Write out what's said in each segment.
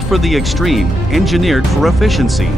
Built for the extreme, engineered for efficiency.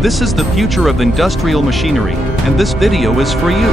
This is the future of industrial machinery, and this video is for you.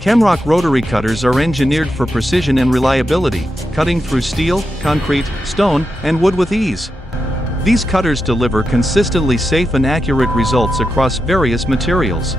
Kemrock rotary cutters are engineered for precision and reliability, cutting through steel, concrete, stone, and wood with ease. These cutters deliver consistently safe and accurate results across various materials.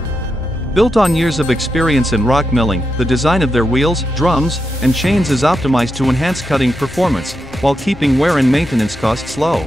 Built on years of experience in rock milling, the design of their wheels, drums, and chains is optimized to enhance cutting performance, while keeping wear and maintenance costs low.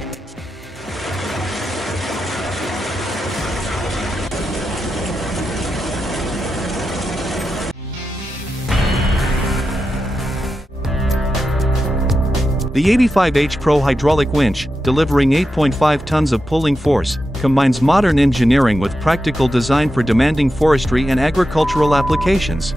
The 85H Pro hydraulic winch, delivering 8.5 tons of pulling force, combines modern engineering with practical design for demanding forestry and agricultural applications.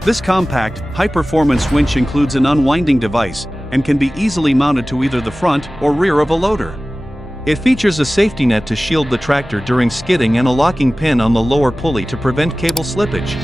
This compact, high-performance winch includes an unwinding device and can be easily mounted to either the front or rear of a loader. It features a safety net to shield the tractor during skidding and a locking pin on the lower pulley to prevent cable slippage.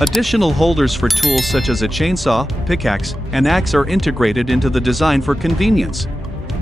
Additional holders for tools such as a chainsaw, pickaxe, and axe are integrated into the design for convenience.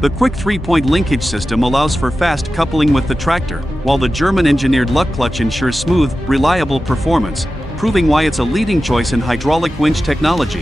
The quick three-point linkage system allows for fast coupling with the tractor, while the German-engineered luck clutch ensures smooth, reliable performance, proving why it's a leading choice in hydraulic winch technology.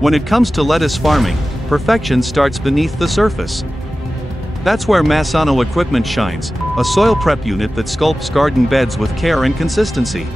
When it comes to lettuce farming, perfection starts beneath the surface. That's where Massano equipment shines, a soil prep unit that sculpts garden beds with care and consistency.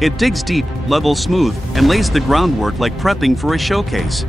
It digs deep, levels smooth, and lays the groundwork like prepping for a showcase.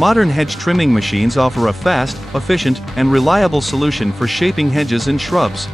Modern hedge trimming machines offer a fast, efficient, and reliable solution for shaping hedges and shrubs.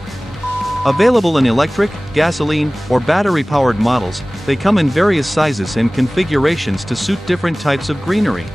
Available in electric, gasoline, or battery-powered models, they come in various sizes and configurations to suit different types of greenery.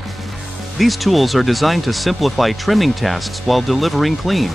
These tools are designed to simplify trimming tasks while delivering clean,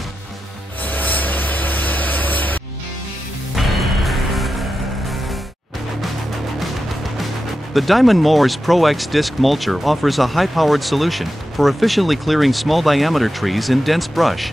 The Diamond Mowers Pro X Disc Mulcher offers a high-powered solution for efficiently clearing small-diameter trees in dense brush.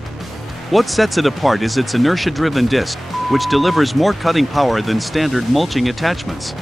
What sets it apart is its inertia-driven disc, which delivers more cutting power than standard mulching attachments.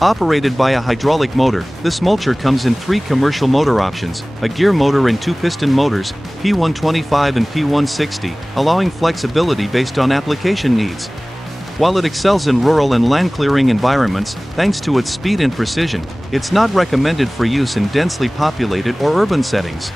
Operated by a hydraulic motor, this mulcher comes in three commercial motor options, a gear motor and two piston motors, P125 and P160, allowing flexibility based on application needs. While it excels in rural and land clearing environments, thanks to its speed and precision, it's not recommended for use in densely populated or urban settings.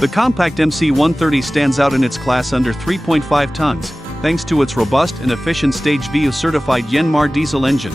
The compact MC130 stands out in its class under 3.5 tons, thanks to its robust and efficient Stage VU certified Yanmar diesel engine.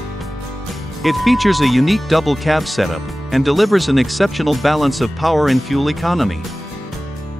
It features a unique double cab setup, and delivers an exceptional balance of power and fuel economy.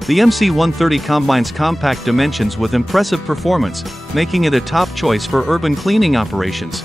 The MC130 combines compact dimensions with impressive performance, making it a top choice for urban cleaning operations.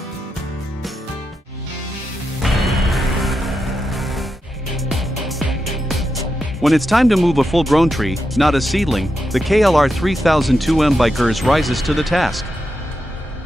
When it's time to move a full-grown tree, not a seedling, the KLR 3002M by Geurs rises to the task.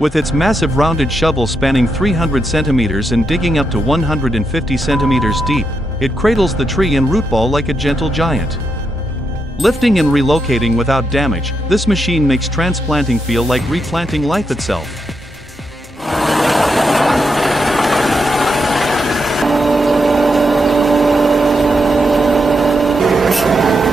With its massive rounded shovel spanning 300 centimeters and digging up to 150 centimeters deep, it cradles the tree and root ball like a gentle giant. Lifting and relocating without damage, this machine makes transplanting feel like replanting life itself.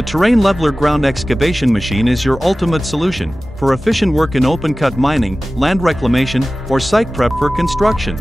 The Terrain Leveler ground excavation machine is your ultimate solution for efficient work in open cut mining, land reclamation, or site prep for construction.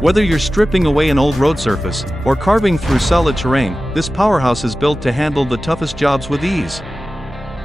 Whether you're stripping away an old road surface or carving through solid terrain, this powerhouse is built to handle the toughest jobs with ease.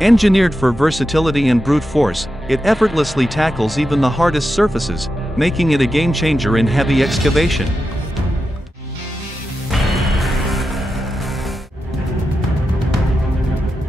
Engineered for versatility and brute force, it effortlessly tackles even the hardest surfaces, making it a game changer in heavy excavation.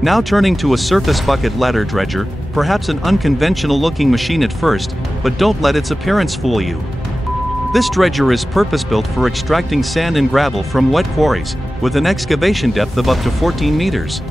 Now turning to a surface bucket ladder dredger, perhaps an unconventional looking machine at first, but don't let its appearance fool you. This dredger is purpose-built for extracting sand and gravel from wet quarries, with an excavation depth of up to 14 meters.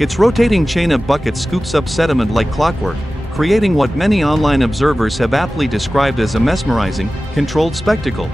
Its rotating chain of buckets scoops up sediment like clockwork, creating what many online observers have aptly described as a mesmerizing, controlled spectacle.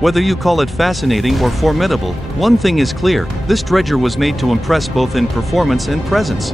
Whether you call it fascinating or formidable, one thing is clear, this dredger was made to impress both in performance and presence.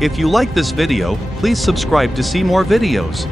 If you like this video, please subscribe to see more videos.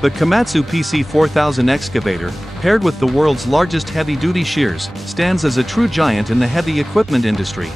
The Komatsu PC4000 excavator, paired with the world's largest heavy-duty shears, stands as a true giant in the heavy equipment industry.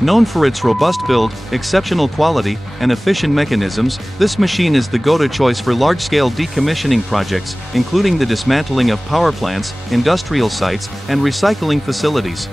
Known for its robust build, exceptional quality, and efficient mechanisms, this machine is the go-to choice for large-scale decommissioning projects, including the dismantling of power plants, industrial sites, and recycling facilities.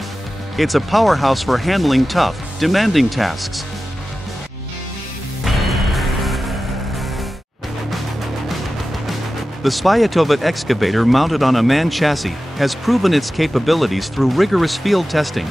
It's a powerhouse for handling tough, demanding tasks. The Svyatovat excavator mounted on a MAN chassis has proven its capabilities through rigorous field testing,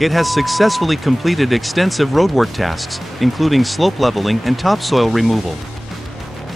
it has successfully completed extensive roadwork tasks, including slope leveling and topsoil removal.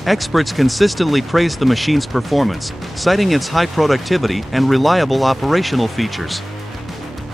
Experts consistently praise the machine's performance, citing its high productivity and reliable operational features.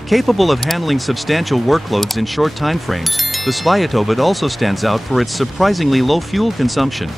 Capable of handling substantial workloads in short timeframes, the Svyatovat also stands out for its surprisingly low fuel consumption.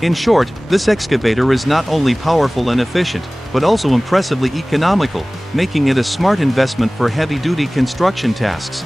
In short, this excavator is not only powerful and efficient, but also impressively economical, making it a smart investment for heavy-duty construction tasks.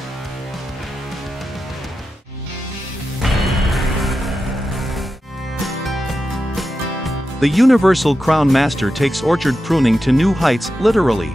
The Universal Crown Master takes orchard pruning to new heights, literally.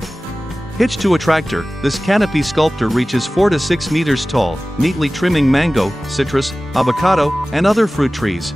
Hitched to a tractor, this canopy sculptor reaches 4 to 6 meters tall, neatly trimming mango, citrus, avocado, and other fruit trees.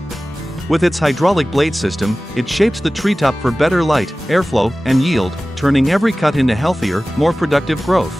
With its hydraulic blade system, it shapes the treetop for better light, airflow, and yield, turning every cut into healthier, more productive growth.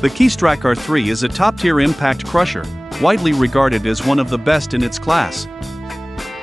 The Keestrack R3 is a top-tier impact crusher, widely regarded as one of the best in its class.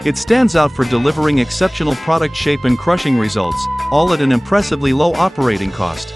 It stands out for delivering exceptional product shape and crushing results, all at an impressively low operating cost.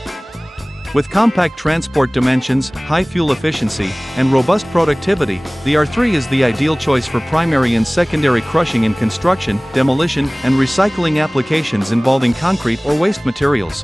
With compact transport dimensions, high fuel efficiency, and robust productivity, the R3 is the ideal choice for primary and secondary crushing in construction, demolition, and recycling applications involving concrete or waste materials.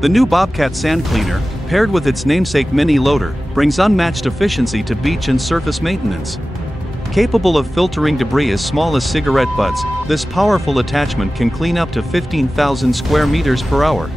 The new Bobcat sand cleaner, paired with its namesake mini loader, brings unmatched efficiency to beach and surface maintenance. Capable of filtering debris as small as cigarette butts, this powerful attachment can clean up to 15,000 square meters per hour.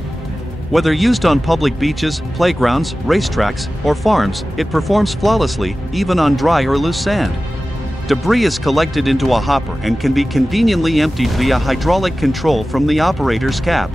Whether used on public beaches, playgrounds, racetracks, or farms, it performs flawlessly, even on dry or loose sand. Debris is collected into a hopper and can be conveniently emptied via hydraulic control from the operator's cab.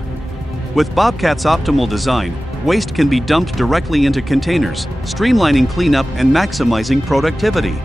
With Bobcat's optimal design, waste can be dumped directly into containers, streamlining cleanup and maximizing productivity.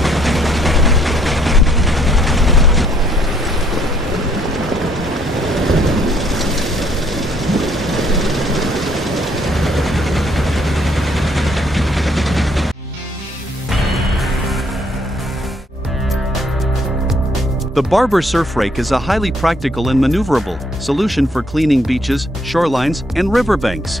The Barber Surf Rake is a highly practical and maneuverable solution for cleaning beaches, shorelines, and riverbanks.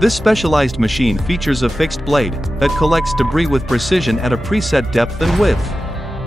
This specialized machine features a fixed blade that collects debris with precision at a preset depth and width.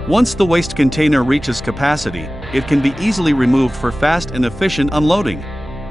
Once the waste container reaches capacity, it can be easily removed for fast and efficient unloading.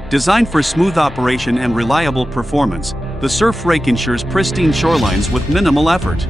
Designed for smooth operation and reliable performance, the Surf Rake ensures pristine shorelines with minimal effort.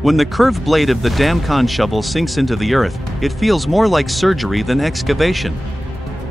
When the curved blade of the Damcon shovel sinks into the earth, it feels more like surgery than excavation.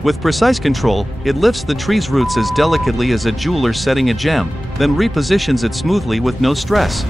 With precise control, it lifts the tree's roots as delicately as a jeweler setting a gem, then repositions it smoothly with no stress.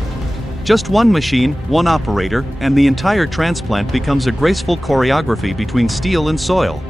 Just one machine, one operator, and the entire transplant becomes a graceful choreography between steel and soil.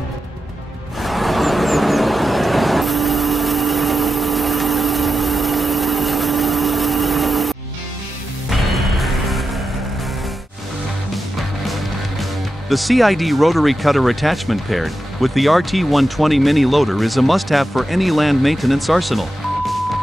The CID rotary cutter attachment paired with the RT120 mini loader is a must-have for any land maintenance arsenal.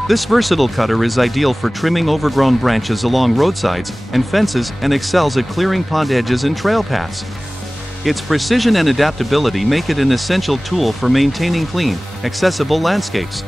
This versatile cutter is ideal for trimming overgrown branches along roadsides and fences and excels at clearing pond edges and trail paths. Its precision and adaptability make it an essential tool for maintaining clean, accessible landscapes.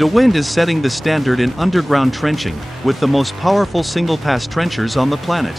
DeWind is setting the standard in underground trenching, with the most powerful single-pass trenchers on the planet.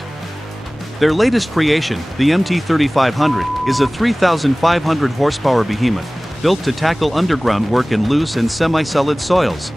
Their latest creation, the MT3500, is a 3,500 horsepower behemoth, built to tackle underground work in loose and semi-solid soils.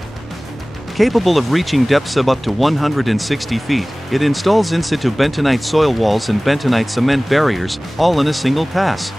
Capable of reaching depths of up to 160 feet, it installs in situ bentonite soil walls and bentonite cement barriers, all in a single pass.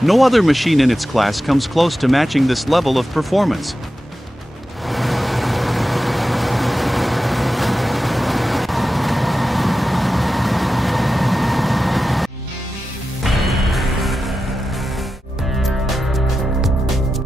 No other machine in its class comes close to matching this level of performance.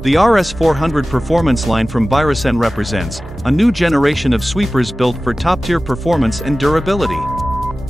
The RS400 performance line from Byrocen represents a new generation of sweepers built for top-tier performance and durability.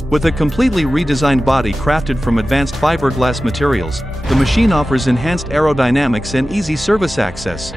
With a completely redesigned body crafted from advanced fiberglass materials, the machine offers enhanced aerodynamics and easy service access.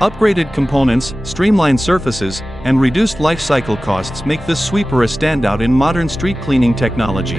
Upgraded components, streamlined surfaces, and reduced life cycle costs make this sweeper a standout in modern street cleaning technology.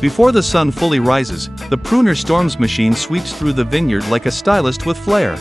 Before the sun fully rises, the pruner storms machine sweeps through the vineyard like a stylist with flair.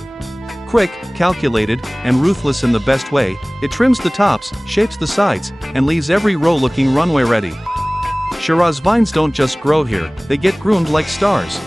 Quick, calculated, and ruthless in the best way, it trims the tops, shapes the sides, and leaves every row looking runway ready. Shiraz vines don't just grow here, they get groomed like stars.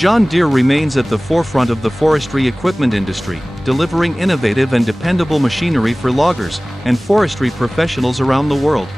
John Deere remains at the forefront of the forestry equipment industry, delivering innovative and dependable machinery for loggers and forestry professionals around the world.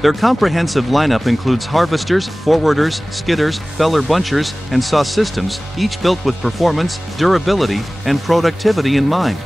Their comprehensive lineup includes harvesters, forwarders, skidders, feller bunchers, and saw systems, each built with performance, durability, and productivity in mind.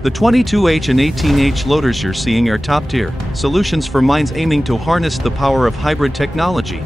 The 22H and 18H loaders you're seeing are top-tier solutions for mines aiming to harness the power of hybrid technology.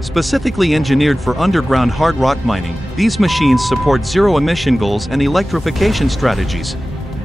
Specifically engineered for underground hard rock mining, these machines support zero-emission goals and electrification strategies.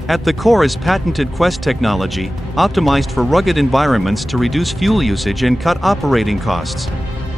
At the core is patented Quest technology, optimized for rugged environments to reduce fuel usage and cut operating costs.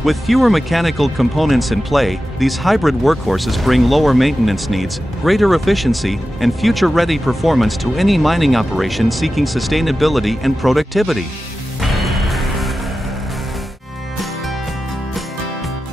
With fewer mechanical components in play, these hybrid workhorses bring lower maintenance needs, greater efficiency, and future-ready performance to any mining operation seeking sustainability and productivity.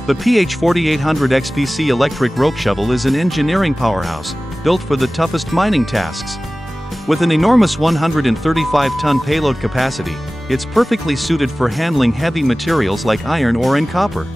The PH4800 XPC electric rope shovel is an engineering powerhouse, built for the toughest mining tasks. With an enormous 135-ton payload capacity, it's perfectly suited for handling heavy materials like iron ore and copper.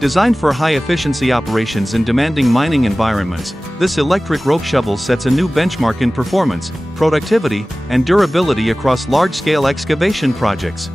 Designed for high-efficiency operations in demanding mining environments, this electric rope shovel sets a new benchmark in performance, productivity, and durability across large-scale excavation projects.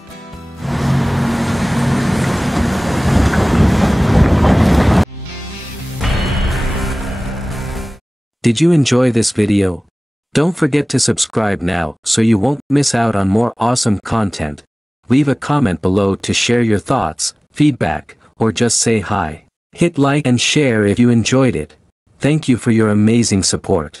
Did you enjoy this video? Don't forget to subscribe now so you won't miss out on more awesome content. Leave a comment below to share your thoughts, feedback, or just say hi. Hit like and share if you enjoyed it. Thank you for your amazing support.